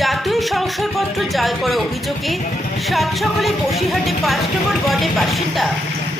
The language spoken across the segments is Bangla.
জাতীয় সংশয়পত্র জাল করা অভিযোগে সাত সকালে বসিরহাটে পাঁচ নম্বর ওয়ার্ডের বাসিন্দা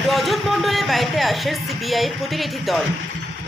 রজত মণ্ডলের বাড়িতে আসে সিবিআই প্রতিনিধি দল।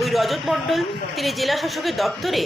ওই রজত মণ্ডল, তিনি জেলা শাসকের দপ্তরে,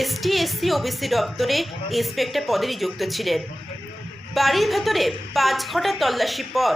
এসটি, এসসি, ওবিসি দপ্তরে ইন্সপেক্টর পদে নিযুক্ত ছিলেন। বাড়ির ভেতরে পাঁচ ঘণ্টা তল্লাশি পর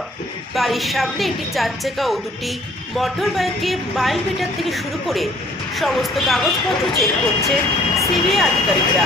বাড়ির সামনে একটি চার চাকা ও দুটি মোটর বাইকে মাইল মিটার থেকে শুরু করে সমস্ত কাগজপত্র চেক করছে সিবিআই আধিকারিকরা।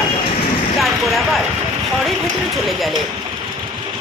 চলে গেলেন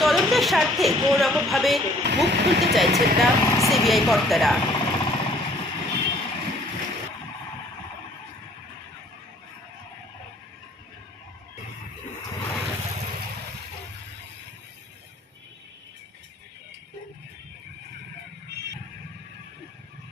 তদন্তের স্বার্থে কোনো রকমভাবে মুখ খুলতে চাইছেন না সিবিআই কর্তারা।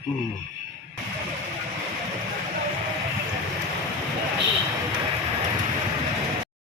হুম।